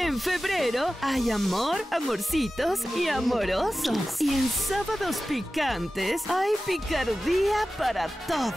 En febrero hay amor, amorcitos y amorosos. Y en sábados picantes hay picardía para todos.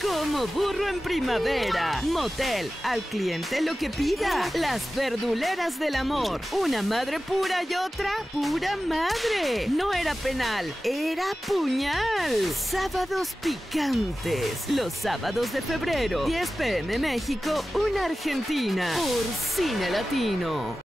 Como burro en primavera. Motel, al cliente lo que pida. Las verduleras del amor. Una madre pura y otra pura madre. No era penal, era puñal. Sábados picantes. Los sábados de febrero. 10 pm México, una Argentina. Por Cine Latino.